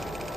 you